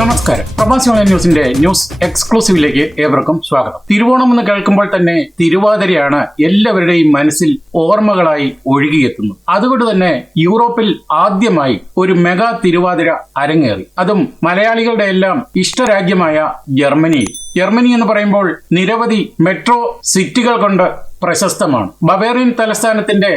നമസ്കാരം. പ്രവാസി ഓൺലൈൻ ന്യൂസിന്റെ ന്യൂസ് എക്സ്ക്ലൂസീവിലേക്ക് ഏവർക്കും സ്വാഗതം. തിരുവോണം എന്ന് കേൾക്കുമ്പോൾ തന്നെ തിരുവാതിരയാണ് എല്ലാവരുടെയും മനസ്സിൽ ഓർമ്മകളായി ഒഴുകിയെത്തുന്നത്. അതുകൊണ്ട് തന്നെ യൂറോപ്പിൽ ആദ്യമായി ഒരു മെഗാ തിരുവാതിര അരങ്ങേറി. അതും മലയാളികളുടെ എല്ലാം ഇഷ്ടരാജ്യമായ ജർമ്മനിയിൽ. ജർമ്മനി എന്ന് പറയുമ്പോൾ നിരവധി മെട്രോ സിറ്റികൾ കൊണ്ട് പ്രശസ്തമാണ്. ബവേറിയൻ തലസ്ഥാനത്തിന്റെ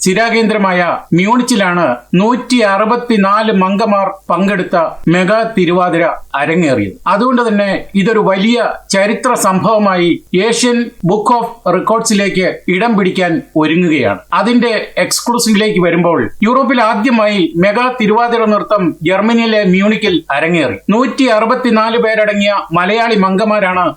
ചിരാകേന്ദ്രമായ മ്യൂണിച്ചിലാണ് നൂറ്റി അറുപത്തിനാല് മംഗമാർ പങ്കെടുത്ത മെഗാ തിരുവാതിര അരങ്ങേറിയത്. അതുകൊണ്ട് തന്നെ ഇതൊരു വലിയ ചരിത്ര സംഭവമായി ഏഷ്യൻ ബുക്ക് ഓഫ് റെക്കോർഡ്സിലേക്ക് ഇടം പിടിക്കാൻ ഒരുങ്ങുകയാണ്. അതിന്റെ എക്സ്ക്ലൂസീവിലേക്ക് വരുമ്പോൾ യൂറോപ്പിൽ ആദ്യമായി മെഗാ തിരുവാതിര നൃത്തം ജർമ്മനിയിലെ മ്യൂണിക്കിൽ അരങ്ങേറി. നൂറ്റി അറുപത്തിനാല് പേരടങ്ങിയ മലയാളി മംഗമാരാണ്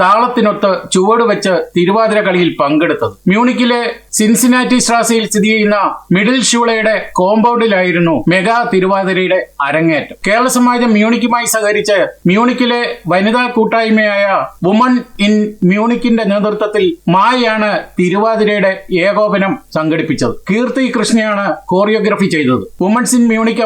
താളത്തിനൊത്ത് ചുവട് വെച്ച് തിരുവാതിര കളിയിൽ പങ്കെടുത്തത്. മ്യൂണിക്കിലെ സിൻസിനാറ്റി സ്ട്രാസയിൽ സ്ഥിതി ചെയ്യുന്ന മിഡിൽ ഷൂളയുടെ കോമ്പൗണ്ടിലായിരുന്നു മെഗാ തിരുവാതിരയുടെ അരങ്ങേറ്റം. കേരള സമാജം മ്യൂണിക്കുമായി സഹകരിച്ച് മ്യൂണിക്കിലെ വനിതാ കൂട്ടായ്മയായ വുമൺ ഇൻ മ്യൂണിക്കിന്റെ നേതൃത്വത്തിൽ മായാണ് തിരുവാതിരയുടെ ഏകോപനം സംഘടിപ്പിച്ചത്. കീർത്തി കൃഷ്ണയാണ് കോറിയോഗ്രഫി ചെയ്തത്. വുമൺസ് ഇൻ മ്യൂണിക്ക്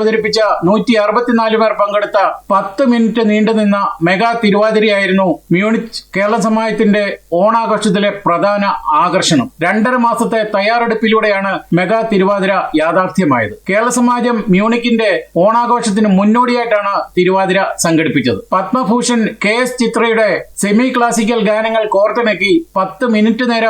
അവതരിപ്പിച്ച നൂറ്റി അറുപത്തിനാല് പേർ പങ്കെടുത്ത പത്ത് മിനിറ്റ് നീണ്ടുനിന്ന മെഗാ തിരുവാതിരയായിരുന്നു മ്യൂണിക് കേരള സമാജത്തിന്റെ ഓണാഘോഷത്തിലെ പ്രധാന ആകർഷണം. രണ്ടര മാസത്തെ തയ്യാറെടുപ്പിലൂടെയാണ് മെഗാ തിരുവാതിര യാഥാർത്ഥ്യമായത്. കേരള സമാജം മ്യൂണിക്കിന്റെ ഓണാഘോഷത്തിന് മുന്നോടിയായിട്ടാണ് തിരുവാതിര സംഘടിപ്പിച്ചത്. പത്മഭൂഷൺ കെ എസ് ചിത്രയുടെ സെമി ക്ലാസിക്കൽ ഗാനങ്ങൾ കോർത്തിണക്കി പത്ത് മിനിറ്റ് നേരം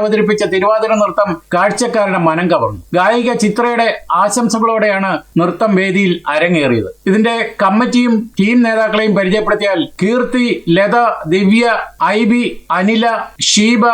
അവതരിപ്പിച്ച തിരുവാതിര നൃത്തം കാഴ്ചക്കാരുടെ മനം കവർന്നു. ഗായിക ചിത്രയുടെ ആശംസകളോടെയാണ് നൃത്തം വേദിയിൽ അരങ്ങേറിയത്. ഇതിന്റെ കമ്മിറ്റിയും ടീം നേതാക്കളെയും പരിചയപ്പെടുത്തിയാൽ Keerthi Latha Divya I B Anila Sheeba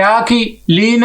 Rakhi Leena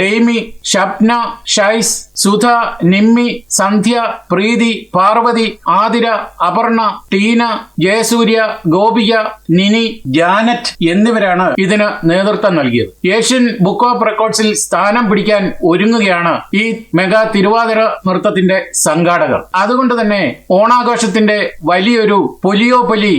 Daimy Shapna Shyce Sudha Nimmi Sandhya Preethi Parvathy Athira Aparna Tina Jayasurya Gopika Nini Janet എന്നിവരാണ് ഇതിന് നേതൃത്വം നൽകിയത്. ഏഷ്യൻ ബുക്ക് ഓഫ് റെക്കോർഡ്സിൽ സ്ഥാനം പിടിക്കാൻ ഒരുങ്ങുകയാണ് ഈ മെഗാ തിരുവാതിര നൃത്തത്തിന്റെ സംഘാടകർ. അതുകൊണ്ട് തന്നെ ഓണാഘോഷത്തിന്റെ വലിയൊരു പൊലിയോ പൊലി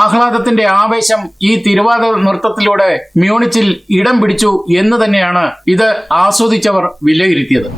ആഹ്ലാദത്തിന്റെ ആവേശം ഈ തിരുവാതിര നൃത്തത്തിലൂടെ മ്യൂണിച്ചിൽ ഇടം പിടിച്ചു എന്ന് തന്നെയാണ് ഇത് ആസ്വദിച്ചവർ വിലയിരുത്തിയത്.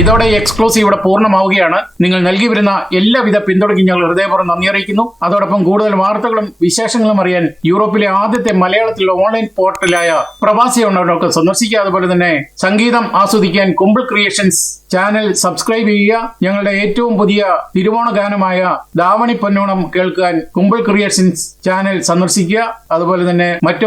ഇതോടെ എക്സ്ക്ലൂസീവ് ഇവിടെ പൂർണമാവുകയാണ്. നിങ്ങൾ നൽകി വരുന്ന എല്ലാവിധ പിന്തുണയ്ക്കും ഞങ്ങൾ ഹൃദയപൂർവം നന്ദി അറിയിക്കുന്നു. അതോടൊപ്പം കൂടുതൽ വാർത്തകളും വിശേഷങ്ങളും അറിയാൻ യൂറോപ്പിലെ ആദ്യത്തെ മലയാളത്തിലുള്ള ഓൺലൈൻ പോർട്ടലായ പ്രവാസി ഉണ്ടവരൊക്കെ സന്ദർശിക്കുക. അതുപോലെ തന്നെ സംഗീതം ആസ്വദിക്കാൻ കുമ്പിൾ ക്രിയേഷൻസ് ചാനൽ സബ്സ്ക്രൈബ് ചെയ്യുക. ഞങ്ങളുടെ ഏറ്റവും പുതിയ തിരുവോണ ഗാനമായ ദാവണി പൊന്നോണം കേൾക്കാൻ കുമ്പിൾ ക്രിയേഷൻസ് ചാനൽ സന്ദർശിക്കുക. അതുപോലെ തന്നെ മറ്റു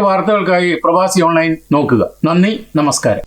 വാർത്തകൾക്കായി പ്രവാസി ഓൺലൈൻ നോക്കുക. നന്ദി നമസ്കാരം.